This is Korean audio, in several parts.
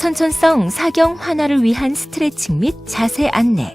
선천성 사경 환아를 위한 스트레칭 및 자세 안내.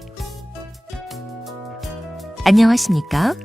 안녕하십니까?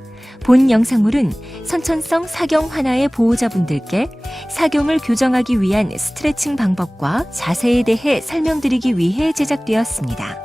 본 영상물은 선천성 사경 환아의 보호자분들께 사경을 교정하기 위한 스트레칭 방법과 자세에 대해 설명드리기 위해 제작되었습니다.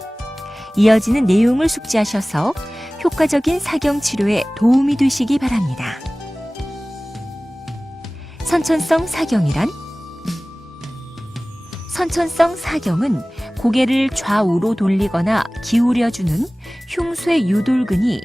이어지는 내용을 숙지하셔서 효과적인 사경 치료에 도움이 되시기 바랍니다. 선천성 사경이란 선천성 사경은 고개를 좌우로 돌리거나 기울여주는 흉쇄 유돌근이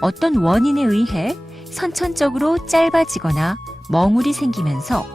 어떤 원인에 의해 선천적으로 짧아지거나 멍울이 생기면서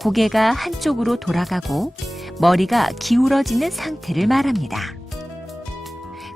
고개가 한쪽으로 돌아가고 머리가 기울어지는 상태를 말합니다.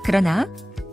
그러나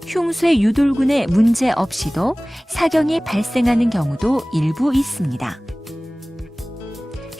흉쇄 유돌근의 문제 없이도 사경이 발생하는 경우도 일부 있습니다.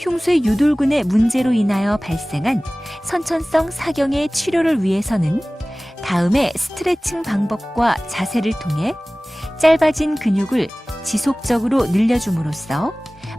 흉쇄 유돌근의 문제로 인하여 발생한 선천성 사경의 치료를 위해서는 다음의 스트레칭 방법과 자세를 통해 짧아진 근육을 지속적으로 늘려줌으로써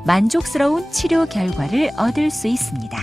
만족스러운 치료 결과를 얻을 수 있습니다.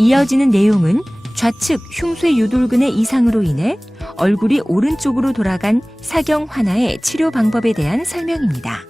이어지는 내용은 좌측 흉쇄 유돌근의 이상으로 인해 얼굴이 오른쪽으로 돌아간 사경 환아의 치료 방법에 대한 설명입니다.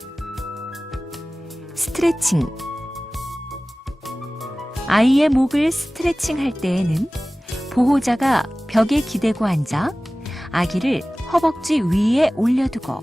스트레칭 아이의 목을 스트레칭 할 때에는 보호자가 벽에 기대고 앉아 아기를 허벅지 위에 올려두고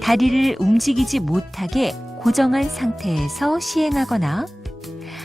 다리를 움직이지 못하게 고정한 상태에서 시행하거나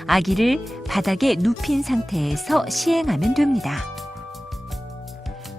아기를 바닥에 눕힌 상태에서 시행하면 됩니다.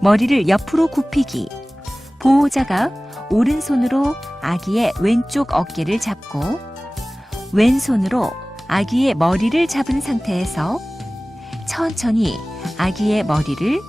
머리를 옆으로 굽히기. 보호자가 오른손으로 아기의 왼쪽 어깨를 잡고 왼손으로 아기의 머리를 잡은 상태에서 천천히 아기의 머리를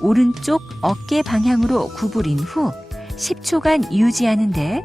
오른쪽 어깨 방향으로 구부린 후 10초간 유지하는데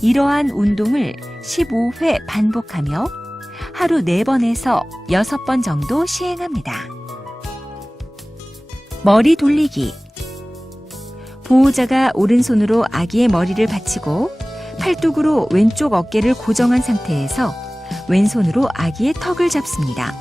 이러한 운동을 15회 반복하며 하루 4번에서 6번 정도 시행합니다. 머리 돌리기 보호자가 오른손으로 아기의 머리를 받치고 팔뚝으로 왼쪽 어깨를 고정한 상태에서 왼손으로 아기의 턱을 잡습니다.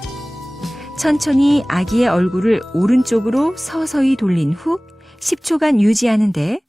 천천히 아기의 얼굴을 오른쪽으로 서서히 돌린 후 10초간 유지하는데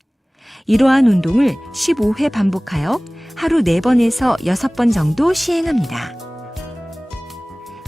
이러한 운동을 15회 반복하여 하루 4번에서 6번 정도 시행합니다.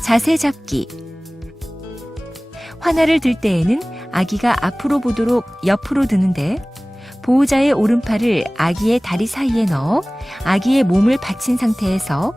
자세 잡기 화나를 들 때에는 아기가 앞으로 보도록 옆으로 드는데 보호자의 오른팔을 아기의 다리 사이에 넣어 아기의 몸을 받친 상태에서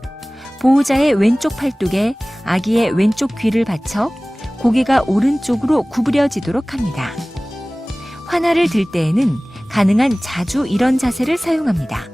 보호자의 왼쪽 팔뚝에 아기의 왼쪽 귀를 받쳐 고개가 오른쪽으로 구부려지도록 합니다. 화나를 들 때에는 가능한 자주 이런 자세를 사용합니다.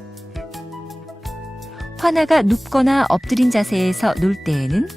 화나가 눕거나 엎드린 자세에서 놀 때에는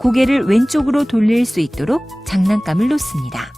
고개를 왼쪽으로 돌릴 수 있도록 장난감을 놓습니다.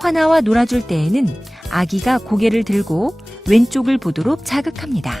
화나와 놀아줄 때에는 아기가 고개를 들고 왼쪽을 보도록 자극합니다.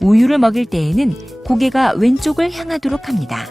우유를 먹일 때에는 고개가 왼쪽을 향하도록 합니다.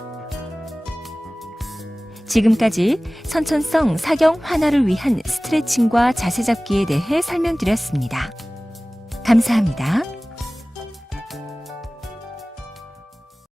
지금까지 선천성 사경 환아를 위한 스트레칭과 자세 잡기에 대해 설명드렸습니다. 감사합니다.